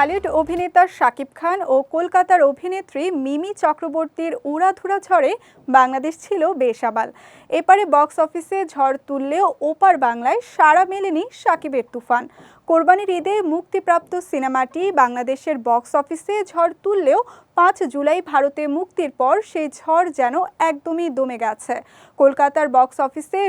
ঢালিউড অভিনেতা শাকিব খান ও কলকাতার অভিনেত্রী মিমি চক্রবর্তীর উড়াধুরা ঝড়ে বাংলাদেশ ছিল বেসাবাল। এপারে বক্স অফিসে ঝড় তুললেও ওপার বাংলায় সারা মেলেনি শাকিবের তুফান। কোরবানির ঈদে মুক্তিপ্রাপ্ত সিনেমাটি বাংলাদেশের বক্স অফিসে ঝড় তুললেও পাঁচ জুলাই ভারতে মুক্তির পর সেই ঝড় যেন একদমই দমে গেছে। কলকাতার বক্স অফিসে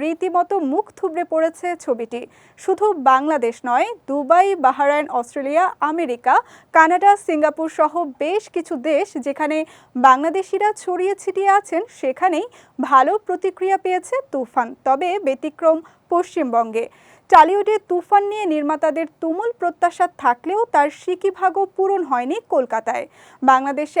রীতিমতো মুখ থুবড়ে পড়েছে ছবিটি। শুধু বাংলাদেশ নয়, Dubai, Bahrain, Australia, America, Canada, Singapore সহ বেশ কিছু দেশ যেখানে বাংলাদেশিরা ছড়িয়ে ছিটিয়ে আছেন, সেখানেই ভালো প্রতিক্রিয়া পেয়েছে তুফান, তবে ব্যতিক্রম পশ্চিমবঙ্গে। টালিউডে তুফান নিয়ে নির্মাতাদের তুমুল প্রত্যাশা থাকলেও তার সিকিভাগও পূরণ হয়নি কলকাতায়। বাংলাদেশে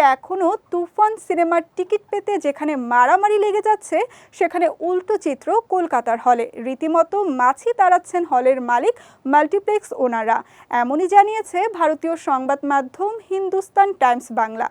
এখনও তুফান সিনেমার টিকিট পেতে যেখানে মারামারি লেগে যাচ্ছে, সেখানে উল্টো চিত্র কলকাতার হলে। রীতিমতো মাছি তাড়াচ্ছেন হলের মালিক মাল্টিপ্লেক্স ওনারা এমনই জানিয়েছে ভারতীয় সংবাদ মাধ্যম হিন্দুস্তান টাইমস বাংলা।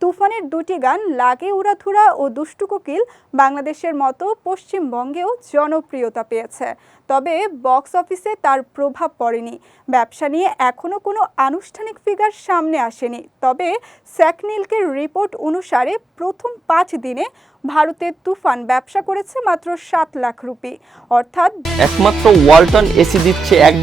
তুফানের দুটি গান লাগে উড়াধুরা ও দুষ্টু কোকিল বাংলাদেশের মতো পশ্চিমবঙ্গেও জনপ্রিয়তা পেয়েছে। তবে বক্স অফিসে তার প্রভাব পড়েনি। ব্যবসা নিয়ে এখনও কোনো আনুষ্ঠানিক ফিগার সামনে আসেনি। তবে স্যাকনিলকের রিপোর্ট অনুসারে প্রথম পাঁচ দিনে ভারতের তুফান ব্যবসা করেছে মাত্র সাত লাখ রুপি। অর্থাৎ একমাত্র ওয়ালটন এসি দিচ্ছে এক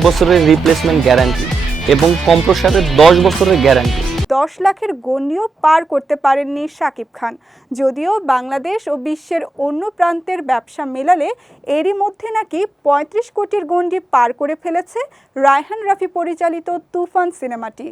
বছরের রিপ্লেসমেন্ট গ্যারান্টি এবং কম্প্রসারের দশ বছরের গ্যারান্টি দশ লাখের গণ্ডিও পার করতে পারেননি শাকিব খান। যদিও বাংলাদেশ ও বিশ্বের অন্য প্রান্তের ব্যবসা মেলালে এরই মধ্যে নাকি পঁয়ত্রিশ কোটির গণ্ডি পার করে ফেলেছে রায়হান রাফি পরিচালিত তুফান সিনেমাটি।